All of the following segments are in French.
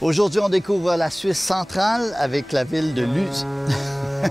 Aujourd'hui, on découvre la Suisse centrale avec la ville de Luz.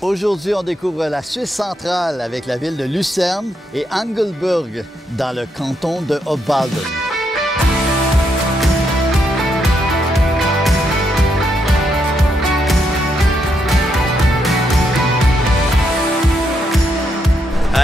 Aujourd'hui, on découvre la Suisse centrale avec la ville de Lucerne et Angelburg dans le canton de Obwalden.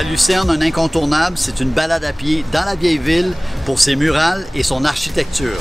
À Lucerne, un incontournable, c'est une balade à pied dans la vieille ville pour ses murales et son architecture.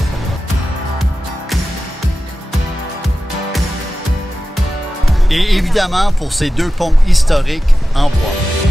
Et évidemment pour ses deux ponts historiques en bois.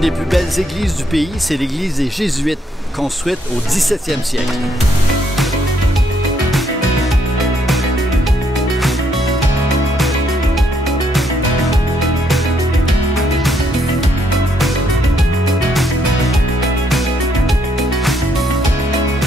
Des plus belles églises du pays, c'est l'église des Jésuites, construite au 17e siècle.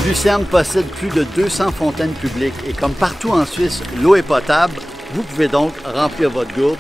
Lucerne possède plus de 200 fontaines publiques et comme partout en Suisse, l'eau est potable. Vous pouvez donc remplir votre gourde.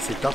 C'est top.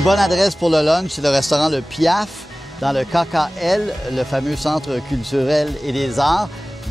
Une bonne adresse pour le lunch, c'est le restaurant Le Piaf dans le KKL, le fameux centre culturel et des arts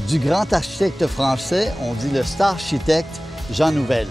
du grand architecte français, on dit le star architecte Jean Nouvel.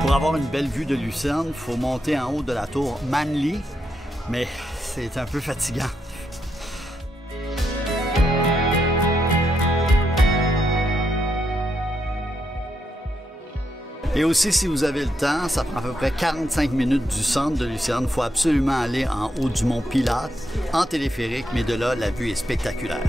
Pour avoir une belle vue de Lucerne, il faut monter en haut de la tour Manly, mais c'est un peu fatigant. Et aussi, si vous avez le temps, ça prend à peu près 45 minutes du centre de Lucerne. Il faut absolument aller en haut du mont Pilate, en téléphérique, mais de là, la vue est spectaculaire.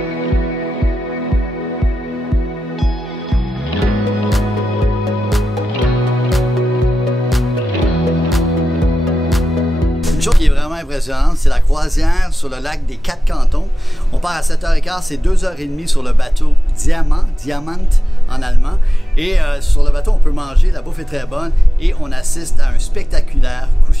C'est la croisière sur le lac des Quatre Cantons. On part à 7h15, c'est 2h30 sur le bateau Diamant, Diamant en allemand. Et euh, sur le bateau, on peut manger, la bouffe est très bonne et on assiste à un spectaculaire coucher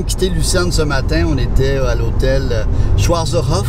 vient de quitter Lucerne ce matin. On était à l'hôtel Schwarzerhof,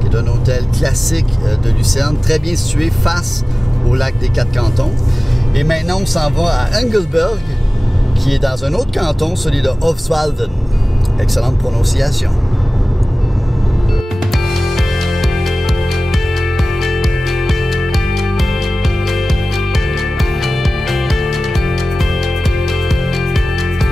qui est un hôtel classique euh, de Lucerne, très bien situé face au lac des Quatre Cantons. Et maintenant, on s'en va à Engelberg, qui est dans un autre canton, celui de Hofswalden. Excellente prononciation.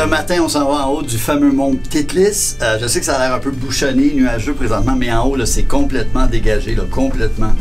Ce matin, on s'en va en haut du fameux mont Titlis. Euh, je sais que ça a l'air un peu bouchonné, nuageux présentement, mais en haut, c'est complètement dégagé, là, complètement.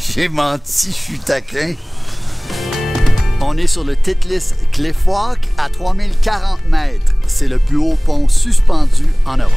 J'ai menti, je suis taquin. On est sur le Titlis Cliffwalk à 3040 mètres. C'est le plus haut pont suspendu en Europe.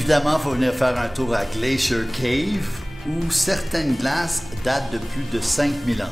Évidemment, il faut venir faire un tour à Glacier Cave, où certaines glaces datent de plus de 5000 ans.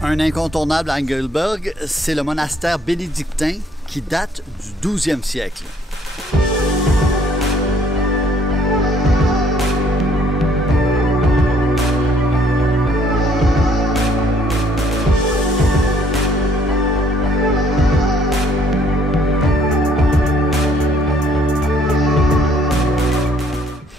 Un incontournable à Engelberg, c'est le monastère bénédictin qui date du 12e siècle.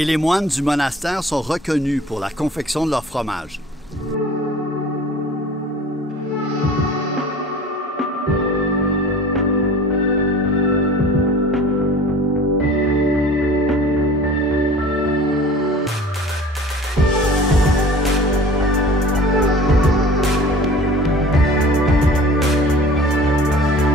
Et les moines du monastère sont reconnus pour la confection de leur fromage.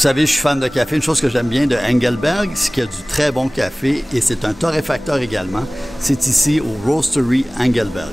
Savez, je suis fan de café. Une chose que j'aime bien de Engelberg, c'est qu'il y a du très bon café et c'est un torréfacteur également. C'est ici au Roastery Engelberg.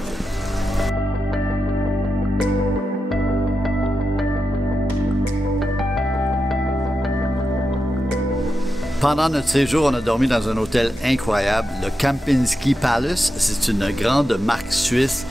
Pendant notre séjour, on a dormi dans un hôtel incroyable, le Kempinski Palace. C'est une grande marque suisse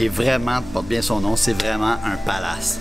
et vraiment, porte bien son nom, c'est vraiment un palace.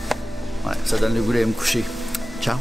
Ouais, ça donne le goût d'aller me coucher. Ciao!